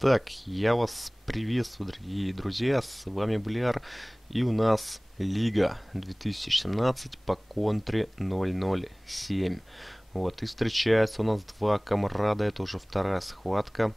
Так, я вас приветствую, дорогие друзья, с вами Бляр, и у нас Лига 2017 по контре 007. Вот, и встречается у нас два комрада, это уже вторая схватка.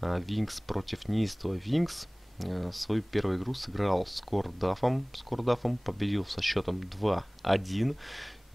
Винкс против Ниства. Винкс э, свою первую игру сыграл с Кордафом, с Кордафом победил со счетом 2-1.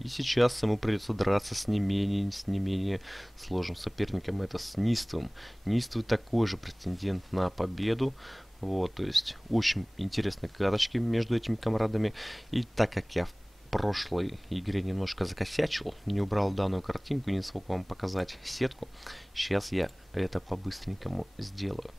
И сейчас ему придется драться с не менее, с не менее сложным соперником. Это с Нистовым. Нистовый такой же претендент на победу. Вот, то есть очень интересные карточки между этими комрадами. И так как я в прошлой игре немножко закосячил, не убрал данную картинку, не смог вам показать сетку, сейчас я это по-быстренькому сделаю.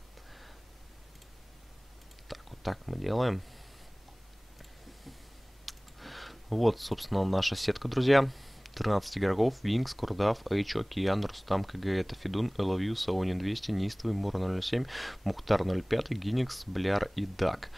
Так, вот так мы делаем. Вот, собственно, наша сетка, друзья. 13 игроков. Винкс, Курдав, Эйч, Океан, Рустам, КГ, это Фидун, Эловью, Саонин 200, Нистовый, Мур 07, Мухтар 05, Гиникс, Бляр и Дак.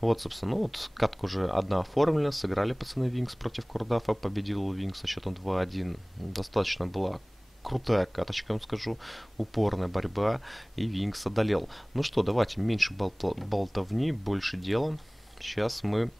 Вот, собственно, ну вот катка уже одна оформлена. Сыграли пацаны Винкс против Курдафа. Победил Винкс со счетом 2-1. Достаточно была крутая каточка, вам скажу. Упорная борьба. И Винкс одолел. Ну что, давайте меньше болта болтовни, больше дела. Сейчас мы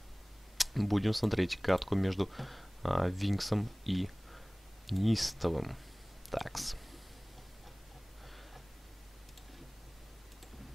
будем смотреть катку между а, Wings ом и Неистовым. Такс.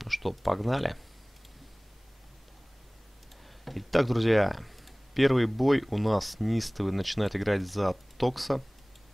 Ну что, погнали. Итак, друзья, первый бой у нас Неистовый начинает играть за Токса.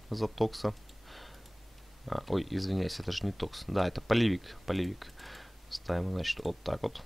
За Токса. А, ой, извиняюсь, это же не Токс. Да, это полевик. Полевик. Ставим, значит, вот так вот.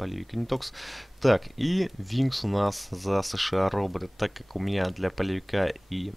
Полевик, не Токс. Так, и Wings у нас за США роботы. Так как у меня для полевика и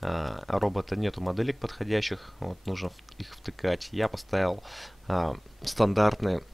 а, робота нету моделек подходящих, вот нужно их втыкать, я поставил а, стандартные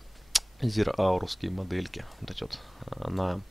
Zero Hour ские модельки вот эти вот а, на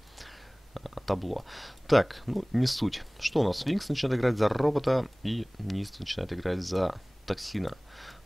а, табло. Так, ну не суть. Что у нас? Wings начинает играть за робота и Неист начинает играть за токсина.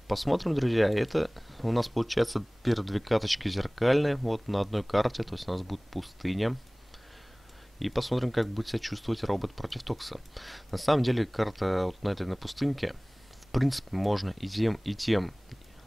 Посмотрим, друзья, это у нас получается первые две карточки зеркальные, вот на одной карте, то есть у нас будет пустыня. И посмотрим, как будет себя чувствовать робот против Токса. На самом деле, карта вот на этой на пустынке, в принципе, можно и тем, и тем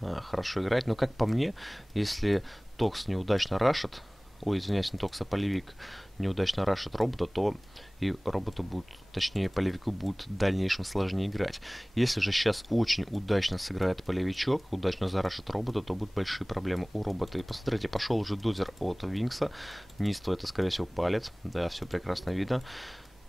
а, хорошо играть. Но как по мне, если Токс неудачно рашит, ой, извиняюсь, не Токс, а полевик, неудачно рашит робота, то и роботу будет, точнее полевику будет в дальнейшем сложнее играть. Если же сейчас очень удачно сыграет полевичок, удачно зарашит робота, то будут большие проблемы у робота. И посмотрите, пошел уже дозер от Винкса, Нисто это скорее всего палец, да, все прекрасно видно.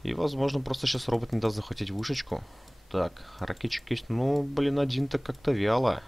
И возможно просто сейчас робот не даст захватить вышечку. Так, ракетчик есть, ну блин, один-то как-то вяло.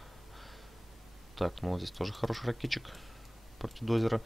Так, ну здесь тоже хороший ракетчик против дозера.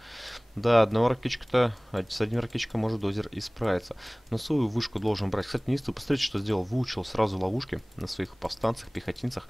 Да, одного ракетчика-то, с одним ракетчиком может дозер и справиться. Но свою вышку должен брать. Кстати, Нисту, посмотрите, что сделал. Выучил сразу ловушки на своих повстанцах, пехотинцах.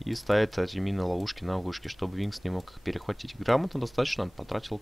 И ставит эти мины ловушки на вышки, чтобы Винкс не мог их перехватить. Грамотно достаточно, потратил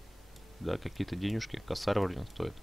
да, какие-то денежки, косарь вроде стоит.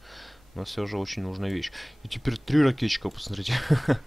Но все же очень нужная вещь. И теперь три ракетчика, посмотрите.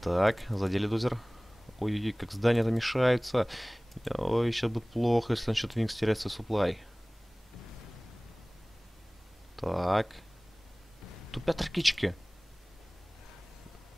Так, задели дозер. Ой-ой-ой, как здание-то мешается. Ой, сейчас будет плохо, если начнет Винкс терять свой суплай. Так. Тупят ракички.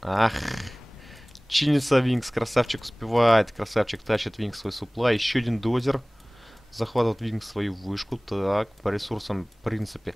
Ах. Чинится Винкс. Красавчик успевает. Красавчик тащит Винкс свой суплай. Еще один дозер. Захватывает Винкс свою вышку. Так, по ресурсам, в принципе,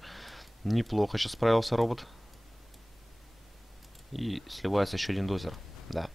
неплохо сейчас справился робот. И сливается еще один дозер. Да.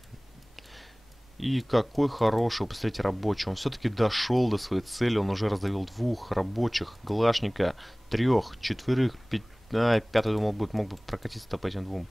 И какой хороший, посмотрите, рабочий. Он все-таки дошел до своей цели. Он уже раздавил двух рабочих, глашника, трех, четверых, пять... А, пятый, думал, будет, мог бы прокатиться по этим двум.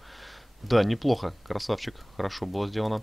Да, неплохо. Красавчик. Хорошо было сделано.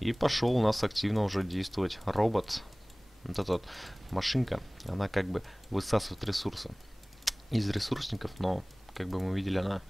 И пошел у нас активно уже действовать робот. Вот эта вот машинка, она как бы высасывает ресурсы из ресурсников, но, как бы мы видели, она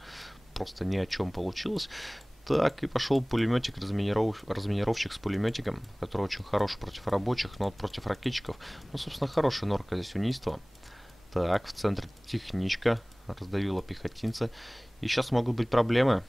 просто ни о чем получилась. Так, и пошел пулеметик, разминиров... разминировщик с пулеметиком, который очень хороший против рабочих, но против ракетчиков. Ну, собственно, хорошая норка здесь у Так, в центре техничка раздавила пехотинца. И сейчас могут быть проблемы.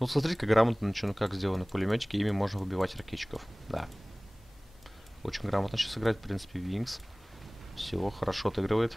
Ну, смотрите, как грамотно начну, как сделаны пулеметики, ими можно выбивать ракетчиков. Да. Очень грамотно сейчас играть, в принципе, Винкс. Все, хорошо отыгрывает.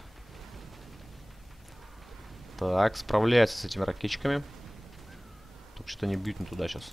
Так, справляется с этими ракетчиками. Только что не бьют не туда сейчас.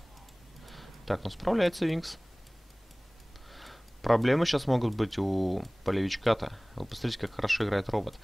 Так, ну справляется Винкс. Проблемы сейчас могут быть у полевичка-то. Вы посмотрите, как хорошо играет робот.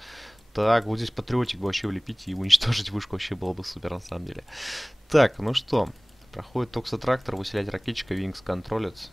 Так, вот здесь патриотик вообще влепить и уничтожить вышку вообще было бы супер на самом деле. Так, ну что, проходит токсотрактор, выселять ракетчика, Винкс контролит.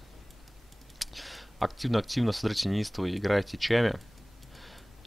Активно-активно, смотрите, неистовый играет течами.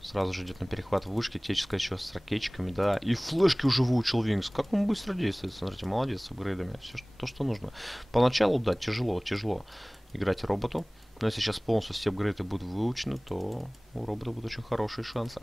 Сразу же идет на перехват в вышке, теческая еще с ракетчиками, да. И флешки уже выучил Винкс. Как он быстро действует, смотрите, молодец с апгрейдами. Все то, что нужно. Поначалу, да, тяжело, тяжело играть роботу. Но если сейчас полностью все апгрейды будут выучены, то у робота будут очень хорошие шансы.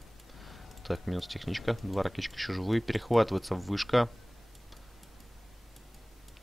Так, минус техничка. Два ракетчика еще живые. Перехватывается вышка.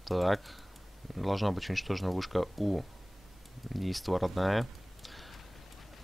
Так. Должна быть уничтожена вышка у неиства родная.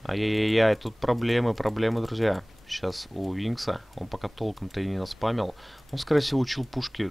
Ай-яй-яй, тут проблемы, проблемы, друзья. Сейчас у Винкса, он пока толком-то и не наспамил. Он, скорее всего, учил пушки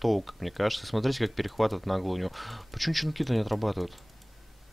толк, мне кажется. Смотрите, как перехватывает нагло у. Почему чинки-то не отрабатывают?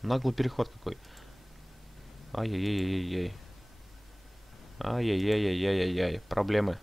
Наглый перехват какой. Ай-яй-яй-яй-яй. Ай-яй-яй-яй-яй-яй. Проблемы.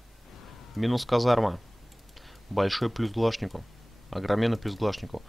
Минус казарма. Большой плюс глашнику. Огроменный плюс глашнику.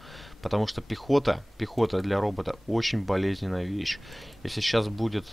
Потому что пехота, пехота для робота очень болезненная вещь. Если сейчас будет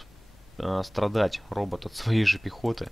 э, страдать робот от своей же пехоты,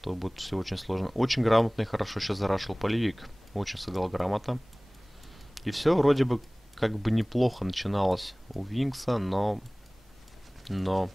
то будет все очень сложно. Очень грамотно и хорошо сейчас зарашил полевик. Очень сыграл грамотно. И все вроде бы как бы неплохо начиналось у Винкса, но... Но...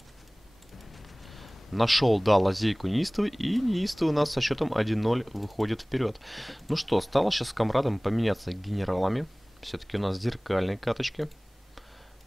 Нашел, да, лазейку неистовый, и неистовый у нас со счетом 1-0 выходит вперед. Ну что, стало сейчас с комрадом поменяться генералами. Все-таки у нас зеркальные каточки.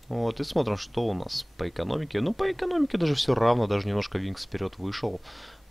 Вот, и смотрим, что у нас по экономике. Ну, по экономике даже все равно, даже немножко Винкс вперед вышел.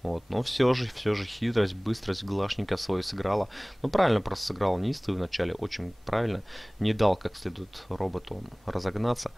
Вот, но все же, все же хитрость, быстрость Глашника свой сыграла. Ну, правильно просто сыграл Нистый вначале, очень правильно. Не дал как следует роботу разогнаться.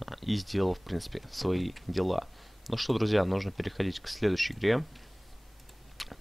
А, и сделал, в принципе, свои дела. Ну что, друзья, нужно переходить к следующей игре.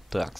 Так,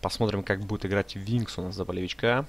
посмотрим, как будет играть Винкс у нас за полевичка.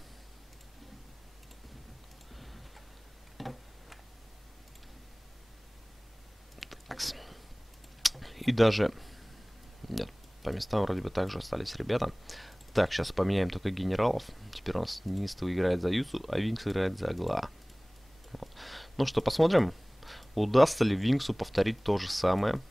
Такс. И даже... Нет, по местам вроде бы также остались ребята. Так, сейчас поменяем только генералов. Теперь у нас Нистов играет за Юсу, а Винкс играет за Гла. Вот. Ну что, посмотрим, удастся ли Винксу повторить то же самое,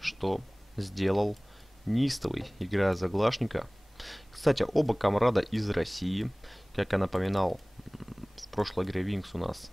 что сделал Нистовый, играя за Глашника. Кстати, оба комрада из России. Как я напоминал, в прошлой игре Винкс у нас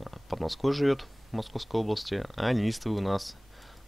а, под Москвой живет, в Московской области, а Нистовый у нас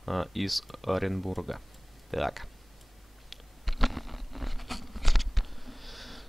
а, из Оренбурга. Так.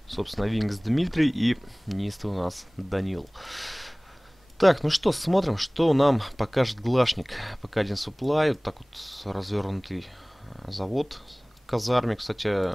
Собственно, Винкс Дмитрий и Нист у нас Данил. Так, ну что, смотрим, что нам покажет Глашник. Пока один supply, вот так вот развернутый э, завод. Казарме, кстати,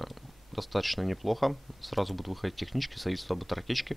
достаточно неплохо. Сразу будут выходить технички, садиться туда батаракечки.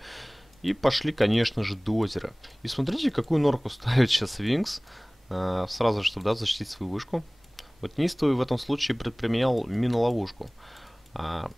И пошли, конечно же, до озера. И смотрите, какую норку ставит сейчас Винкс. Э, сразу же, чтобы да, защитить свою вышку. Вот Нистовый в этом случае предприменял миноловушку. А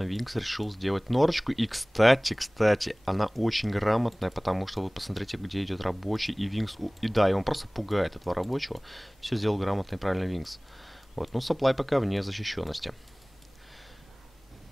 Винкс решил сделать норочку. И, кстати, кстати, она очень грамотная, потому что вы посмотрите, где идет рабочий, и Винкс... И да, и он просто пугает этого рабочего. Все сделал грамотно и правильно Винкс. Вот, ну, саплай пока вне защищенности.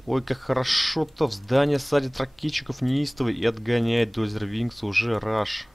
Ой, как хорошо-то в здание садит ракетчиков неистовый и отгоняет дозер Винкса. Уже раш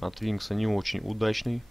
от Винкса не очень удачный.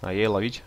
А ей ловить.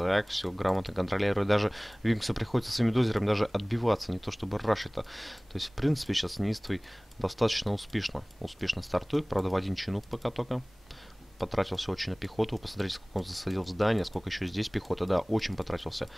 Так, все грамотно контролирую. Даже Винксу приходится своими дозерами даже отбиваться, не то чтобы рашить-то. То есть, в принципе, сейчас Ниствый достаточно успешно, успешно стартует. Правда, в один чинук пока только. Потратился очень на пехоту. Посмотрите, сколько он засадил в здание, сколько еще здесь пехота. Да, очень потратился.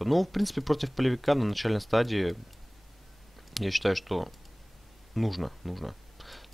Ну, в принципе, против полевика на начальной стадии я считаю, что нужно, нужно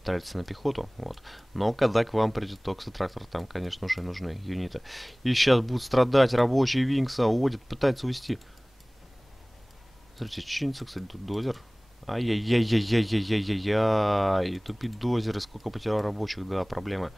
тратится на пехоту, вот. Но когда к вам придет токсотрактор, там, конечно, уже нужны юниты. И сейчас будут страдать рабочие Винкса, уводят, пытаются увести. Смотрите, чинится, кстати, тут дозер. Ай-яй-яй-яй-яй-яй-яй-яй. Тупит дозер, и сколько потерял рабочих, да, проблемы.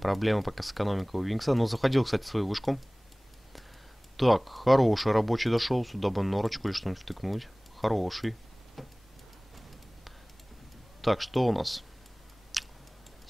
Проблемы пока с экономикой у Винкса. Но заходил, кстати, свою вышку. Так, хороший рабочий дошел. Сюда бы норочку или что-нибудь втыкнуть. Хороший. Так, что у нас?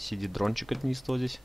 Сидит дрончик от Ниства здесь.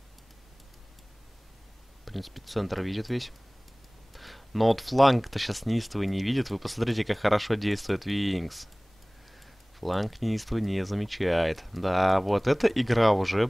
В принципе, центр видит весь. Но вот фланг-то сейчас Нистовый не видит. Вы посмотрите, как хорошо действует Винкс. Фланг Нистовый не замечает. Да, вот эта игра уже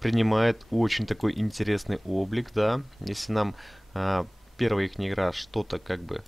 принимает очень такой интересный облик, да. Если нам а, первая их игра что-то как бы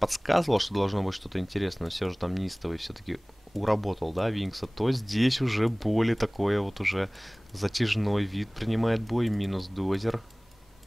подсказывала, что должно быть что-то интересное, все же там неистовый все-таки уработал, да, Винкса, то здесь уже более такое вот уже затяжной вид принимает бой, минус дозер,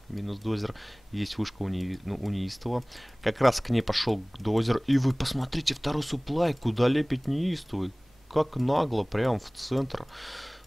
минус дозер, есть вышка у, не, ну, у неистого. Как раз к ней пошел дозер, и вы посмотрите второй суплай, куда лепит неистовый, как нагло, прям в центр.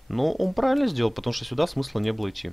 Но он правильно сделал, потому что сюда смысла не было идти.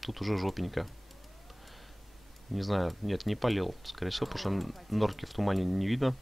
Тут уже жопенько. Не знаю, нет, не полил, скорее всего, потому что норки в тумане не видно.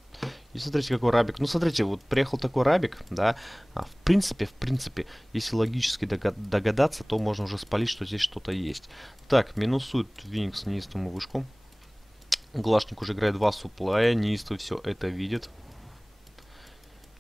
И смотрите, какой рабик. Ну, смотрите, вот приехал такой рабик, да. А, в принципе, в принципе, если логически догадаться, то можно уже спалить, что здесь что-то есть. Так, минусует Винкс неистому вышку. Глашник уже играет два суплая, неистовый все это видит.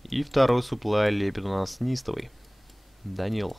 И второй суплай лепит у нас неистовый. Данил.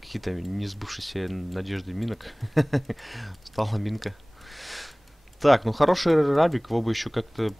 Какие-то несбывшиеся надежды минок. Стала минка. Так, ну хороший рабик, его бы еще как-то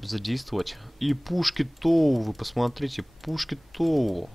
задействовать. И пушки Тоу, вы посмотрите, пушки Тоу.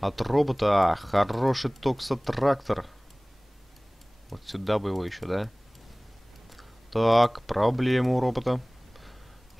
От робота, а, хороший токсотрактор. Вот сюда бы его еще, да? Так, проблема у робота.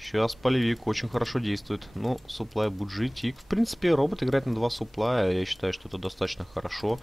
Сейчас полевик очень хорошо действует. Ну, суплай будет жить. И, в принципе, робот играет на два суплая. Я считаю, что это достаточно хорошо.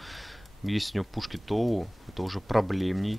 Есть у него пушки Тоу, это уже проблемней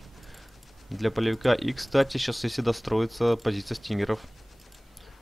для полевика. И, кстати, сейчас, если достроится позиция стингеров,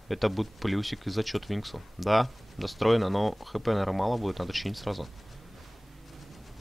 это будет плюсик и зачет Винксу. Да, достроено, но хп, наверное, мало будет, надо чинить сразу.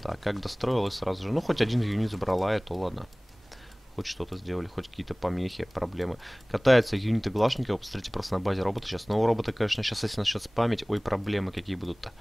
Так, как достроилось сразу же. Ну, хоть один юнит забрала, и то ладно. Хоть что-то сделали, хоть какие-то помехи, проблемы. Катаются юниты Глашникова, посмотрите просто на базе робота сейчас. Но у робота, конечно, сейчас, если начнет спамить, ой, проблемы какие будут-то.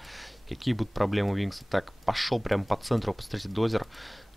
Какие будут проблемы у Винкса? Так, пошел прямо по центру, посмотрите, дозер.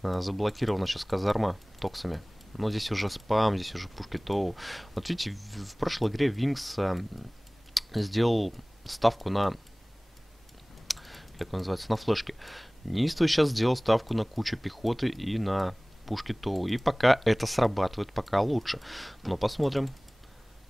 А, заблокирована сейчас казарма токсами. Но здесь уже спам, здесь уже пушки Тоу. Вот видите, в, в прошлой игре Винкс э, сделал ставку на... Как он называется? На флешке. Неистовый сейчас сделал ставку на кучу пехоты и на пушки Тоу. И пока это срабатывает, пока лучше. Но посмотрим.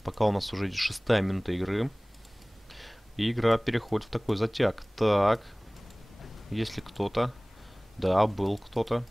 Пока у нас уже шестая минута игры. И игра переходит в такой затяг. Так. Если кто-то... Да, был кто-то.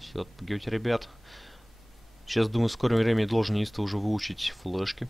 Все, отпугивайте ребят. Сейчас, думаю, в скором времени должен Иста уже выучить флешки.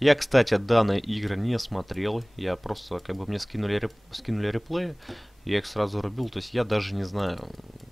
Я, кстати, данные игры не смотрел. Я просто, как бы, мне скинули, реп скинули реплеи. Я их сразу рубил. То есть я даже не знаю,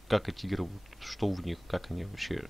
как эти игры, что в них, как они вообще,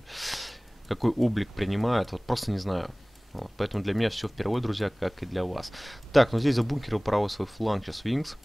какой облик принимают. Вот просто не знаю. Вот, поэтому для меня все впервые, друзья, как и для вас. Так, ну здесь забункерил правый свой фланг сейчас Винкс.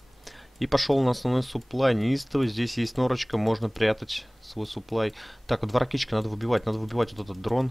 И пошел на основной суплай. Неистово. Здесь есть норочка. Можно прятать свой суплай. Так, вот вракичка надо выбивать. Надо выбивать вот этот дрон.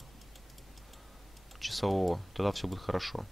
Часового. Тогда все будет хорошо.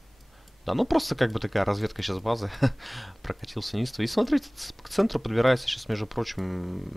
Да, ну просто как бы такая разведка сейчас базы. Прокатился неистово. И смотрите, к центру подбирается сейчас, между прочим,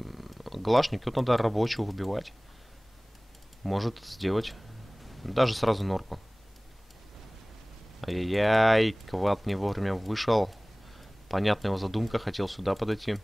глашник. Вот надо рабочего выбивать. Может сделать. Даже сразу норку. Ай-яй-яй, квад не вовремя вышел. Понятна его задумка, хотел сюда подойти.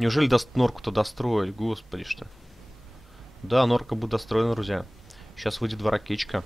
Неужели даст норку-то достроить? Господи, что. Да, норка будет достроена, друзья. Сейчас выйдет два ракетчика.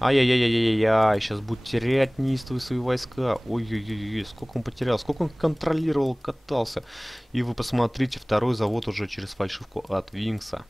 Ай-яй-яй-яй-яй-яй. Сейчас будет терять неистовые свои войска. Ой-ой-ой, сколько он потерял. Сколько он контролировал, катался. И вы посмотрите, второй завод уже через фальшивку от Винкса.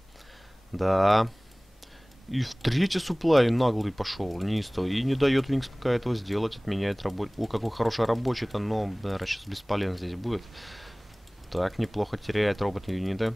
Да. И в третий суплай наглый пошел, неистово. И не дает Винкс пока этого сделать, отменяет рабочий. О, какой хороший рабочий-то, но, наверное, сейчас бесполезно здесь будет. Так, неплохо теряет робот юниты.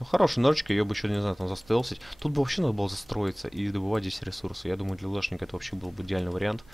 Ну, хорошая норочка, ее бы еще, не знаю, там застелсить. Тут бы вообще надо было застроиться и добывать здесь ресурсы. Я думаю, для лэшника это вообще был бы идеальный вариант.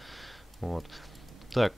Вот. Так,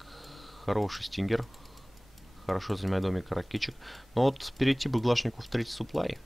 хороший стингер. Хорошо занимает домик ракетчик. Но вот перейти бы глашнику в третий суплай.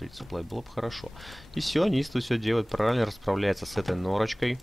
30 supply было бы хорошо. И все, Нисту все делает правильно, расправляется с этой норочкой.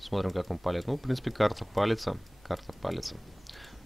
Смотрим, как он палит. Ну, в принципе, карта палится. Карта палится.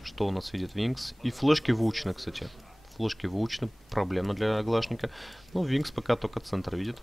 Что у нас видит Винкс? И флешки выучены, кстати. Флешки выучены. Проблема для оглашника. Ну, Винкс пока только центр видит.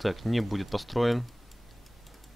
Так, не будет построен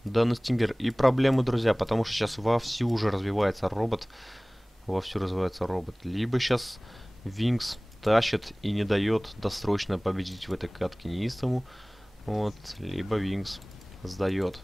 данный стингер. И проблемы, друзья, потому что сейчас вовсю уже развивается робот. Вовсю развивается робот. Либо сейчас Винкс тащит и не дает досрочно победить в этой катке неистому. Вот, либо Винкс сдает.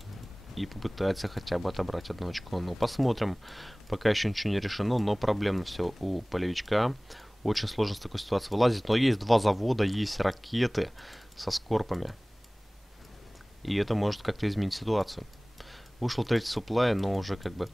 и попытается хотя бы отобрать одно очко. Ну, посмотрим. Пока еще ничего не решено, но проблемно все у полевичка. Очень сложно с такой ситуации вылазить. Но есть два завода, есть ракеты со скорпами. И это может как-то изменить ситуацию. Вышел третий суплай, но уже как бы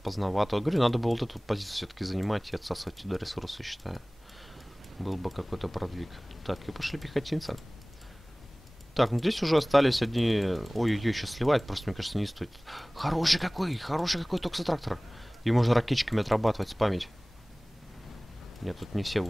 поздновато. Говорю, надо было вот эту позицию все-таки занимать и отсасывать туда ресурсы, считаю. Был бы какой-то продвиг. Так, и пошли пехотинцы. Так, ну здесь уже остались одни... Ой-ой-ой, сейчас сливает, просто, мне кажется, не стоит. Хороший какой, хороший какой токсотрактор. И можно ракетчиками отрабатывать, спамить. Нет, тут не все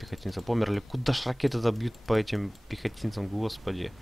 пехотинцы померли. Куда ж ракеты добьют по этим пехотинцам, господи.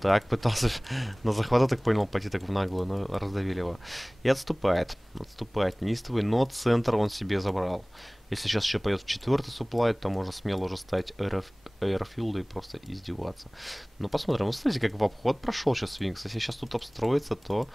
Так, пытался на захват, так понял, пойти так в наглую, но раздавили его. И отступает. Отступает неистовый, но центр он себе забрал. Если сейчас еще пойдет четвертый суплай, то можно смело уже ставить аэрофилды и просто издеваться. Ну, посмотрим. Вы смотрите, как в обход прошел сейчас Винкс. Если сейчас тут обстроится, то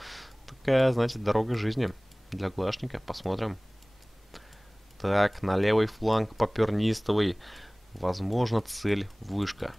такая, знаете, дорога жизни для глашника. Посмотрим. Так, на левый фланг попер неистовый. Возможно, цель вышка.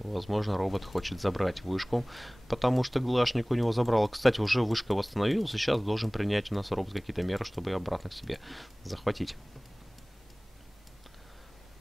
Возможно, робот хочет забрать вышку, потому что глашник у него забрал. Кстати, уже вышка восстановилась, сейчас должен принять у нас робот какие-то меры, чтобы ее обратно к себе захватить.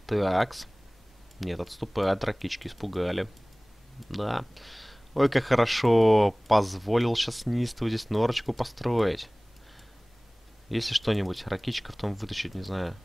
Такс. Нет, отступает, ракички испугали. Да. Ой, как хорошо. Позволил сейчас неистову здесь норочку построить. Если что-нибудь, ракичков там вытащить, не знаю.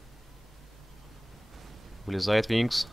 Влезает Винкс.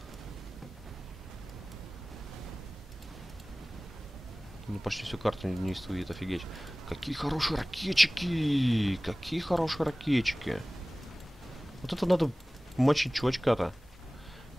Ну, почти всю карту не видит, офигеть. Какие хорошие ракетчики! Какие хорошие ракетчики! Вот это надо мочить чувачка-то.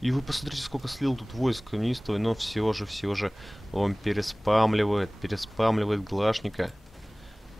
И вы посмотрите, сколько слил тут войск неистовый, но все же, все же он переспамливает, переспамливает глашника.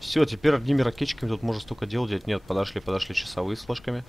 Все, теперь одними ракетчиками тут можно столько дел делать. Нет, подошли, подошли часовые с флажками.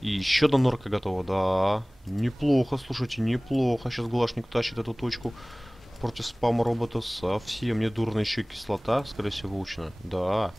И еще одна норка готова, да. Неплохо, слушайте, неплохо. Сейчас глашник тащит эту точку против спама робота. Совсем не дурно еще и кислота, скорее всего, выучена. Да.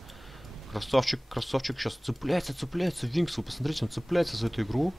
Красавчик, красавчик сейчас цепляется, цепляется. Винкс, вы посмотрите, он цепляется за эту игру.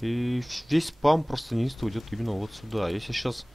И весь спам просто неистово идет именно вот сюда. Если сейчас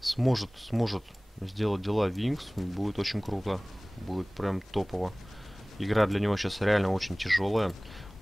сможет, сможет сделать дела Винкс, будет очень круто. Будет прям топово. Игра для него сейчас реально очень тяжелая.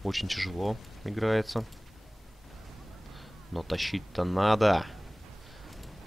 Очень тяжело играется. Но тащить-то надо.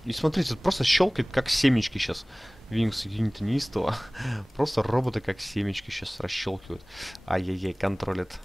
И смотрите, просто щелкает как семечки сейчас. Винкс юнит неистово. Просто роботы как семечки сейчас расщелкивают. Ай-яй-яй, контролят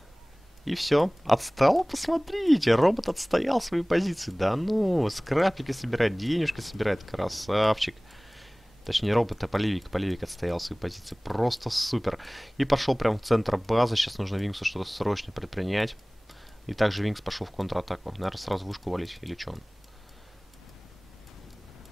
и все. Отстал? Посмотрите, робот отстоял свои позиции. Да ну, скрапики собирает, денежки собирает. Красавчик. Точнее, робот, а поливик. Поливик отстоял свои позиции. Просто супер. И пошел прям в центр базы. Сейчас нужно Винксу что-то срочно предпринять. И также Винкс пошел в контратаку. Наверное, сразу вышку валить. Или что он?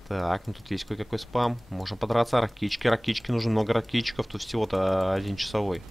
Так, ну тут есть кое-какой спам. Можем подраться. Ракички. Ракички. Нужно много ракичков. Тут всего-то один часовой.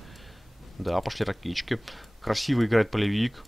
Да, пошли ракички. Красиво играет полевик.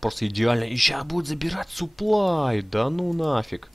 Просто идеально. И сейчас будет забирать суплай. Да ну нафиг.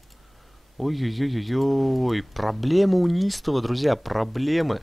Ой-ой-ой-ой. Проблемы у Нистова, друзья. Проблемы.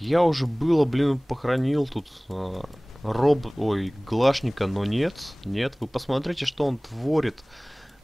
Я уже было, блин, похоронил тут э, роб... Ой, Глашника, но нет. Нет, вы посмотрите, что он творит.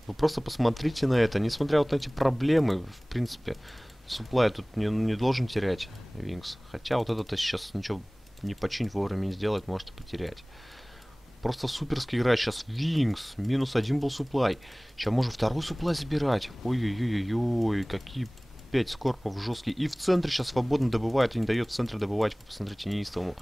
Вы просто посмотрите на это. Несмотря вот на эти проблемы, в принципе, суплай тут не, не должен терять Винкс. Хотя вот это-то сейчас ничего не починить вовремя не сделать, может потерять. Просто суперский играть сейчас. Винкс. Минус один был суплай. Сейчас можно второй суплай забирать. Ой-ой-ой-ой. Какие пять скорпов жесткие. И в центре сейчас свободно добывает и не дает в центре добывать. Посмотрите, неистовому.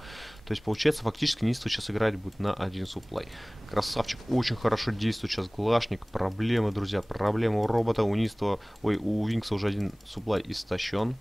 То есть, получается, фактически неистово сейчас играть будет на один суплай. Красавчик. Очень хорошо действует сейчас глашник. Проблемы, друзья. Проблемы у робота. У неистого... Ой, у Винкса уже один суплай истощен.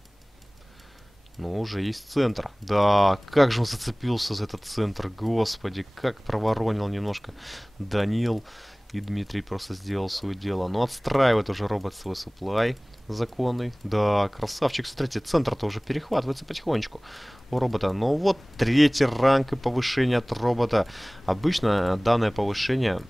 Ну, уже есть центр. Да, как же он зацепился за этот центр, господи, как проворонил немножко Данил. И Дмитрий просто сделал свое дело. Ну, отстраивает уже робот свой суплай законный. Да, красавчик. Смотрите, центр-то уже перехватывается потихонечку у робота. Но вот третий ранг и повышение от робота. Обычно данное повышение,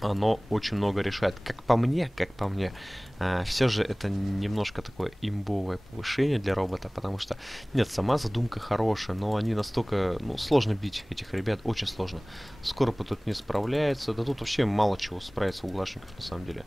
оно очень много решает. Как по мне, как по мне, а, все же это немножко такое имбовое повышение для робота, потому что, нет, сама задумка хорошая, но они настолько, ну, сложно бить этих ребят, очень сложно. Скоро тут не справляется, да тут вообще мало чего справится у глашников на самом деле.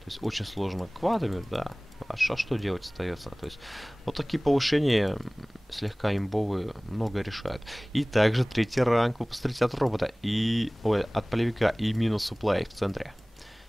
То есть очень сложно квадами, да. А что, что делать остается? То есть вот такие повышения слегка имбовые много решают. И также третий ранг вы посмотрите от робота и... Ой, от полевика и минус supply в центре.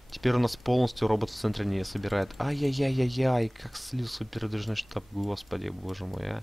Теперь у нас полностью робот в центре не собирает. Ай-яй-яй-яй-яй, как слил супердвижный штаб, господи, боже мой, а.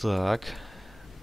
Так.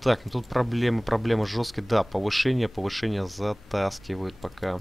Так, ну тут проблемы, проблемы жесткие. Да, повышение, повышение затаскивают пока.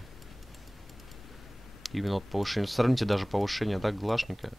Именно вот повышение. Сравните даже повышение, да, глашника.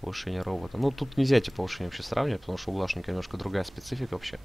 Повышение робота. Ну, тут нельзя эти повышения вообще сравнивать, потому что у глашника немножко другая специфика вообще.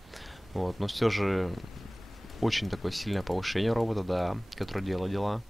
Вот, но все же очень такое сильное повышение робота, да, которое дело дела.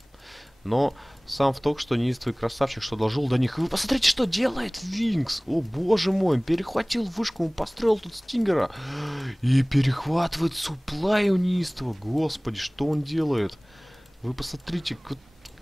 Но сам в том, что неистовый красавчик, что доложил до них. вы посмотрите, что делает Винкс. О, боже мой, перехватил вышку, он построил тут Стингера. И перехватывает суплай у неистого. Господи, что он делает? Вы посмотрите,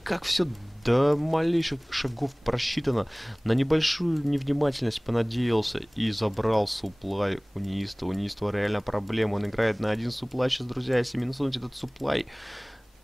как все до малейших шагов просчитано. На небольшую невнимательность понадеялся и забрал суплай у Ниста. У Ниста реально проблема. Он играет на один суплай сейчас, друзья. Если минусунуть этот суплай,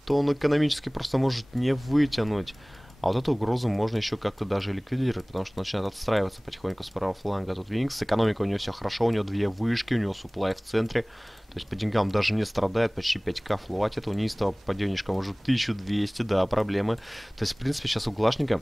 то он экономически просто может не вытянуть. А вот эту угрозу можно еще как-то даже ликвидировать, потому что начинает отстраиваться потихоньку с правого фланга. Тут Винкс, экономика у него все хорошо, у него две вышки, у него суплай в центре. То есть по деньгам даже не страдает, почти 5к флотит. У Нистова по денежкам уже 1200, да, проблемы. То есть, в принципе, сейчас у Глашника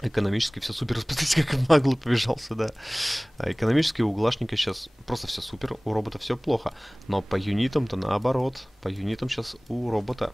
экономически все супер. Посмотрите, как нагло побежал сюда. А экономически у Глашника сейчас просто все супер, у робота все плохо. Но по юнитам-то наоборот. По юнитам сейчас у робота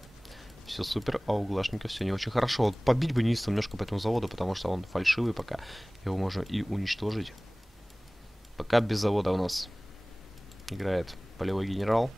все супер, а у Глашника все не очень хорошо. Вот побить бы Ниста немножко по этому заводу, потому что он фальшивый пока. Его можно и уничтожить. Пока без завода у нас играет полевой генерал.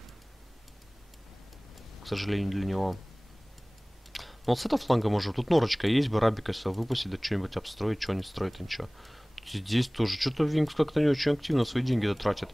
К сожалению для него. Но вот с этого фланга можно. Тут норочка есть, бы Рабика все выпустить, да что-нибудь обстроить, что не строит, ничего. Здесь тоже. Что-то Винкс как-то не очень активно свои деньги тратит.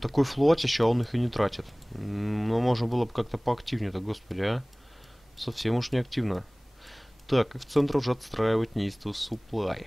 Такой флотище, а он их и не тратит. Но можно было бы как-то поактивнее-то, господи, а. Совсем уж не активно. Так, и в центр уже отстраивать неистовый суплай.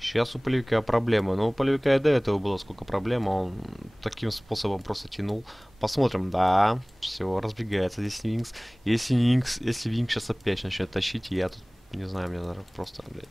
Сейчас у полевика проблема. Но у полевика и до этого было сколько проблем, а он таким способом просто тянул. Посмотрим. Да, все, разбегается здесь Винкс. Если Винкс, если Винкс сейчас опять начнет тащить, я тут, не знаю, мне, наверное, просто, блядь.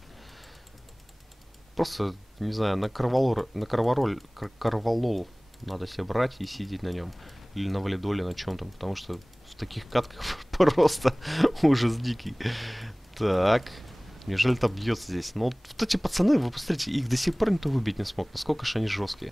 Просто, не знаю, на карвалор, на карвароль, кар карвалол надо себе брать и сидеть на нем. Или на валидоле, на чем-то, потому что в таких катках просто ужас дикий. Так, Неужели там бьется здесь? Ну, вот эти пацаны, вы посмотрите, их до сих пор никто выбить не смог. Насколько же они жесткие.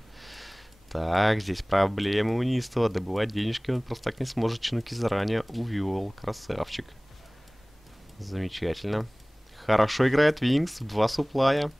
Так, здесь проблемы у Нистова. Добывать денежки он просто так не сможет. Чинуки заранее увел. Красавчик. Замечательно. Хорошо играет Винкс. Два суплая.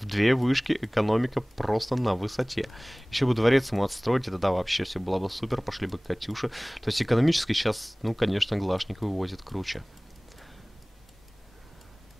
В две вышки. Экономика просто на высоте. Еще бы дворец ему отстроить. Это да, вообще все было бы супер. Пошли бы Катюши. То есть экономически сейчас, ну, конечно, Глашник вывозит круче.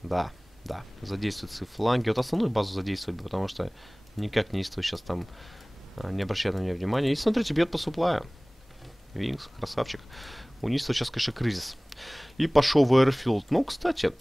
Да, да. Задействуются фланги. Вот основную базу задействовать, потому что никак не действует сейчас там, а, не обращает на меня внимания. И смотрите, бьет по суплаю. Винкс, красавчик. У Ниста сейчас, конечно, кризис. И пошел в Airfield. Ну, кстати,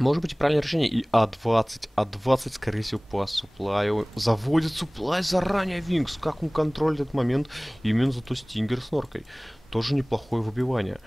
может быть и правильное решение. И А20. А20, скорее всего, по суплаю. Заводит суплай заранее Винкс. Как он контролит этот момент. Именно зато Стингер с норкой. Тоже неплохое выбивание.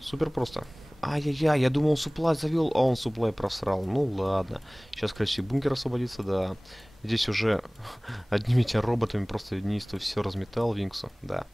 Супер просто. Ай-яй-яй, я думал, суплай завел, а он суплай просрал. Ну ладно. Сейчас, короче, бункер освободится, да. Здесь уже одними этими роботами просто неистово все разметал Винксу. Да.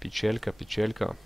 Печалька, печалька.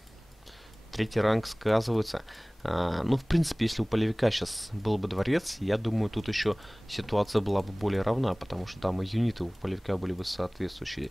Третий ранг сказывается. А, ну, в принципе, если у полевика сейчас был бы дворец, я думаю, тут еще ситуация была бы более равна, потому что там и юниты у полевика были бы соответствующие.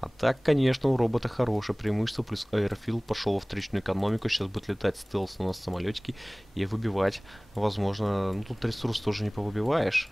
А так, конечно, у робота хорошее преимущество, плюс Airfield пошел во вторичную экономику, сейчас будет летать стелс на самолетики и выбивать. Возможно, ну тут ресурс тоже не повыбиваешь.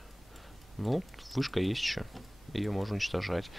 Ну, вышка есть еще, ее можно уничтожать.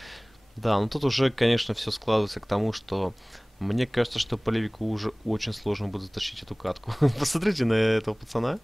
Да, ну тут уже, конечно, все складывается к тому, что мне кажется, что полевику уже очень сложно будет затащить эту катку. Посмотрите на этого пацана,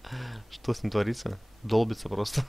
что с ним творится. Долбится просто.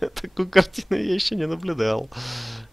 Такую картину я еще не наблюдал.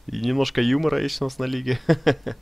И немножко юмора есть у нас на лиге.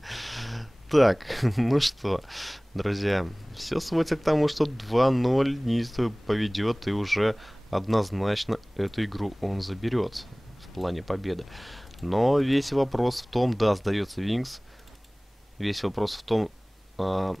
Так, ну что, друзья, все сводится к тому, что 2-0 Нистов поведет и уже однозначно эту игру он заберет в плане победы. Но весь вопрос в том, да, сдается Винкс, весь вопрос в том, а,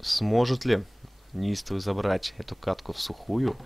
сможет ли неистовый забрать эту катку в сухую,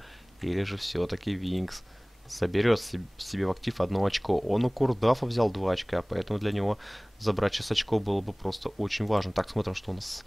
или же все-таки Винкс соберет себе в актив одно очко. Он у Курдафа взял два очка, поэтому для него забрать сейчас очко было бы просто очень важно. Так, смотрим, что у нас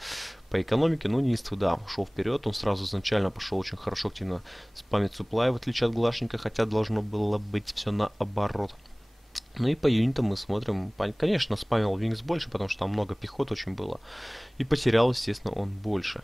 по экономике. Ну, неистовый, да, ушел вперед. Он сразу изначально пошел очень хорошо активно спамить суплай, в отличие от Глашника, хотя должно было быть все наоборот. Ну и по юнитам мы смотрим, конечно, спамил Винкс больше, потому что там много пехот очень было. И потерял, естественно, он больше.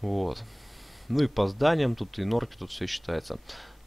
Вот. Ну и по зданиям, тут и норки, тут все считается.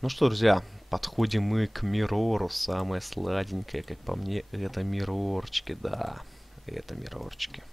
Ну что, друзья, подходим мы к Мирору. Самое сладенькое, как по мне, это Мирорчики, да. Это Мирорчики.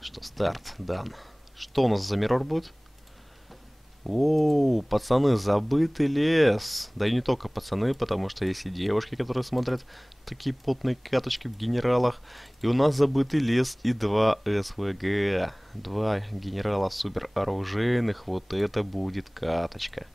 Что, старт дан. Что у нас за Мирор будет? Оу, пацаны, забытый лес. Да и не только пацаны, потому что есть и девушки, которые смотрят такие потные каточки в генералах. И у нас забытый лес и два СВГ. Два генерала супер оружейных. Вот это будет каточка.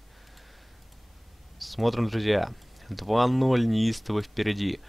Смотрим, друзья. 2-0 неистовый впереди.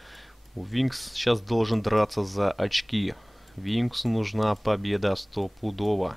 У Винкс сейчас должен драться за очки. Винксу нужна победа стопудово.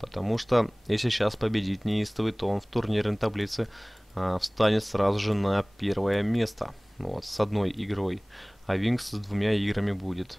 Потому что если сейчас победит неистовый, то он в турнирной таблице а, встанет сразу же на первое место. Ну вот, с одной игрой. А Винкс с двумя играми будет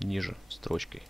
ниже строчкой.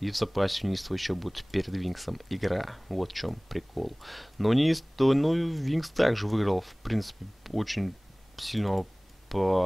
И в запасе у Ниства еще будет перед Винксом игра. Вот в чем прикол. Но Нист, ну Винкс также выиграл, в принципе, очень сильного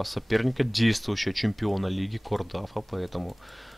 соперника, действующего чемпиона лиги Кордафа, поэтому а,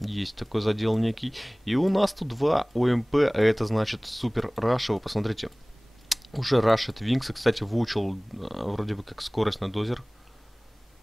есть такой задел некий. И у нас тут два ОМП, а это значит супер раша. Вы посмотрите, уже рашит Винкс. И, кстати, выучил а, вроде бы как скорость на дозер.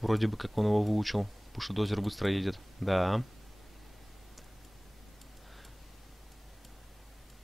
Вроде бы как он его выучил. Потому что дозер быстро едет. Да.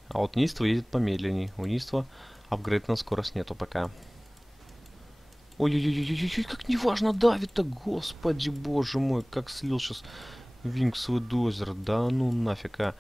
А вот Ниство едет помедленнее. У Ниства апгрейд на скорость нету пока. Ой-ой-ой-ой-ой, как неважно давит-то, господи боже мой, как слил сейчас Винксовый дозер, да ну нафиг, а.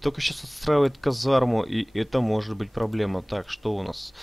Только сейчас отстраивает казарму, и это может быть проблема. Так, что у нас?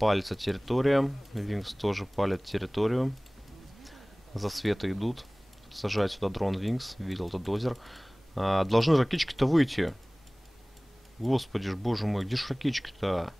Палится территория, Винкс тоже палит территорию. За света идут. Сажает сюда дрон Винкс, видел это дозер. А, должны ракетчики-то выйти. Господи ж, боже мой, где ж ракетчики-то?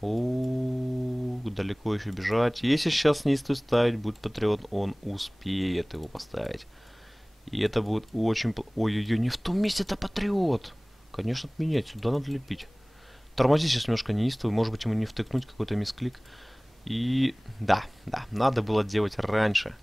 О, далеко еще бежать. Если сейчас неистую ставить будет Патриот, он успеет его поставить. И это будет очень... Ой-ой-ой, не в том месте это Патриот. Конечно, отменять, сюда надо лепить. Тормози сейчас немножко неистовый, может быть ему не втыкнуть какой-то мисклик. И да, да, надо было делать раньше.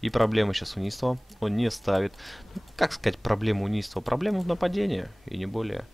И проблема сейчас у Нистова. Он не ставит. Как сказать проблему у Нистова? Проблема в нападении, и не более.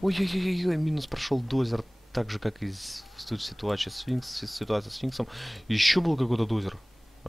Ой-ой-ой-ой, минус прошел дозер, так же, как и в ситуации с Финкс, ситуация с Финксом. Еще был какой-то дозер.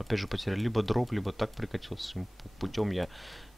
Опять же, потерял либо дроп, либо так прикатился. Путем я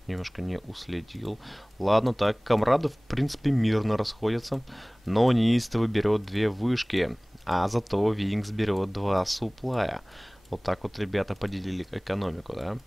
немножко не уследил. Ладно, так, комрады, в принципе, мирно расходятся. Но неистовый берет две вышки. А зато Винкс берет два суплая. Вот так вот ребята поделили экономику, да?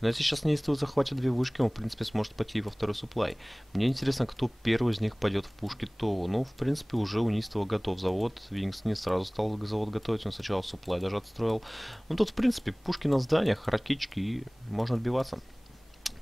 Но если сейчас неистовый захватит две вышки, он, в принципе, сможет пойти во второй суплай. Мне интересно, кто первый из них пойдет в пушки ТОВу. Ну, в принципе, уже у неистого готов завод. Винкс не сразу стал завод готовить, он сначала суплай даже отстроил. Ну, тут, в принципе, пушки на зданиях, ракетчики, и можно отбиваться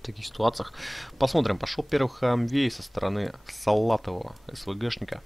таких ситуациях. Посмотрим, пошел первый хамвей со стороны Салатового СВГшника.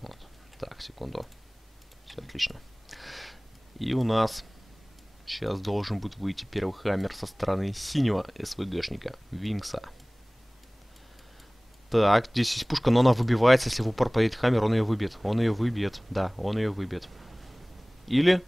Вот. Так, секунду. Все отлично. И у нас Сейчас должен будет выйти первый хаммер со стороны синего СВГшника, Винкса. Так, здесь есть пушка, но она выбивается, если в упор поедет хаммер, он ее выбьет. Он ее выбьет, да, он ее выбьет. Или...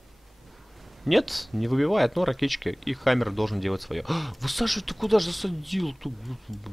Нет, не выбивает, но ракетчики. И хаммер должен делать свое. Высаживай, ты куда же засадил?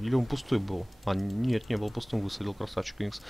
Или он пустой был? А, нет, не был пустым, высадил красавчик Винкс.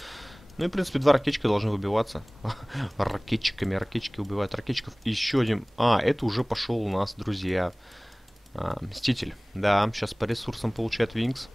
Ну и, в принципе, два ракетчика должны выбиваться. Ракетчиками. Ракетчики убивают ракетчиков. Еще один. А, это уже пошел у нас, друзья. А, Мститель. Да, сейчас по ресурсам получает Винкс.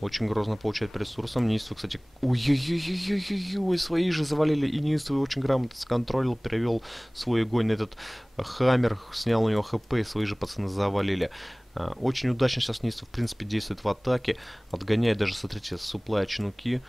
Очень грозно получает по ресурсам. Неистовый, кстати... Ой-ой-ой-ой-ой-ой, свои же завалили. И Неистовый очень грамотно сконтролил, перевел свой огонь на этот хаммер, снял у него хп, и свои же пацаны завалили. А, очень удачно сейчас Неистов, в принципе, действует в атаке. Отгоняет даже, смотрите, суплая чинуки.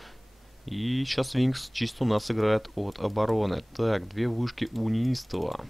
И сейчас Винкс чисто у нас играет от обороны. Так, две вышки у Нистова.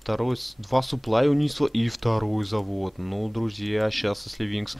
Второй, два суплая у Нистова и второй завод. Ну, друзья, сейчас если Винкс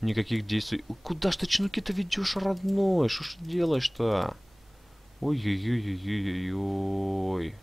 Никаких действий. Куда ж ты чинуки-то ведешь, родной? Что ж ты делаешь-то? Ой-ой-ой-ой-ой-ой.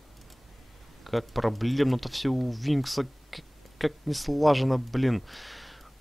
Как проблемно-то все у Винкса. Как, как не слажено, блин.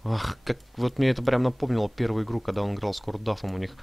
Ах, как... Вот мне это прям напомнило первую игру, когда он играл с Курдафом. У них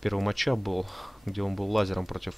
первый матча был, где он был лазером против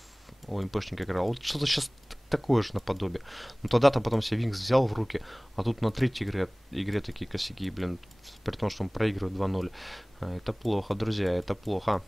ОМПшника играл. Вот что-то сейчас такое же наподобие. Но тогда-то потом себе Винкс взял в руки, а тут на третьей игре, игре такие косяки, блин, при том, что он проигрывает 2-0. А, это плохо, друзья, это плохо.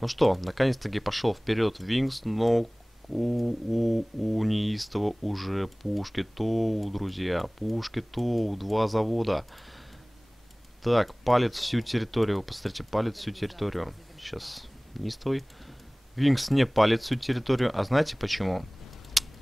Ну что, наконец-таки пошел вперед Винкс, но у, у, у неистого уже пушки Тоу, друзья. Пушки Тоу, два завода. Так, палец всю территорию. Посмотрите, палец всю территорию. Сейчас, неистовый. Винкс не палит всю территорию. А знаете почему?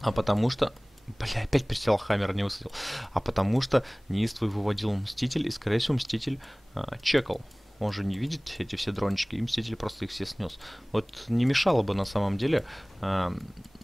А потому что... Бля, опять присел Хаммер, не высадил. А потому что неистовый выводил Мститель, и, скорее всего, Мститель а, чекал. Он же не видит эти все дрончики, и Мститель просто их все снес. Вот не мешало бы на самом деле а,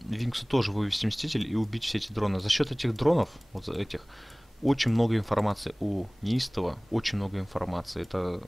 Винксу тоже вывести Мститель и убить все эти дроны. За счет этих дронов, вот этих, очень много информации у неистого, очень много информации. Это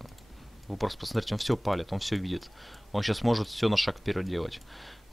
вы просто посмотрите, он все палит, он все видит. Он сейчас может все на шаг вперед делать.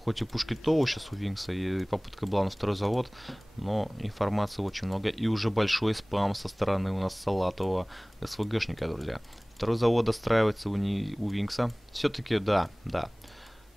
Хоть и пушки ТОУ сейчас у Винкса, и попытка была на второй завод, но информации очень много. И уже большой спам со стороны у нас Салатового СВГшника, друзья. Второй завод достраивается у, не, у Винкса. Все-таки, да, да.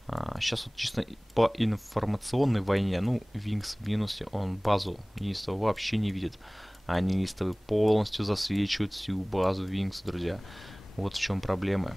А, сейчас вот чисто по информационной войне, ну, Винкс в минусе, он базу неистого вообще не видит. А неистовый полностью засвечивает всю базу Винкс, друзья. Вот в чем проблема.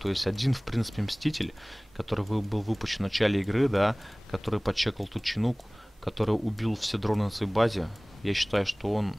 То есть один, в принципе, Мститель, который был выпущен в начале игры, да, который подчекал ту чинуку, который убил все дроны на своей базе, я считаю, что он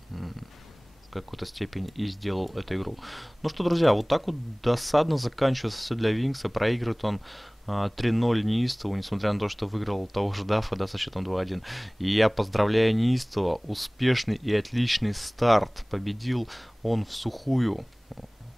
какой-то степени и сделал эту игру. Ну что, друзья, вот так вот досадно заканчивается все для Винкса. Проигрывает он а, 3-0 неистову, несмотря на то, что выиграл того же Дафа, да, со счетом 2-1. И я поздравляю неистого, успешный и отличный старт. Победил он в сухую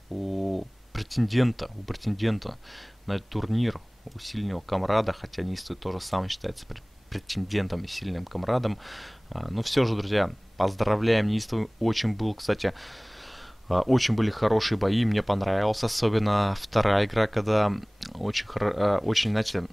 у претендента, у претендента на этот турнир, у сильного комрада, хотя Нистый тоже сам считается претендентом и сильным комрадом. А, но все же, друзья, поздравляем Нистовый. Очень был, кстати, а, очень были хорошие бои, мне понравилась особенно вторая игра, когда очень, а, очень, знаете,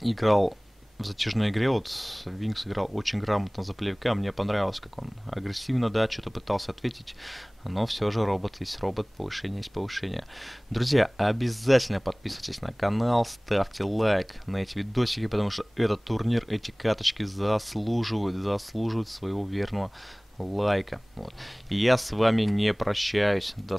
играл в затяжной игре вот Винкс играл очень грамотно за плевка. Мне понравилось, как он агрессивно, да, что-то пытался ответить. Но все же робот есть робот, повышение есть повышение. Друзья, обязательно подписывайтесь на канал, ставьте лайк на эти видосики, потому что этот турнир, эти каточки заслуживают, заслуживают своего верного лайка. Вот. И я с вами не прощаюсь до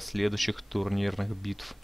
следующих турнирных битв.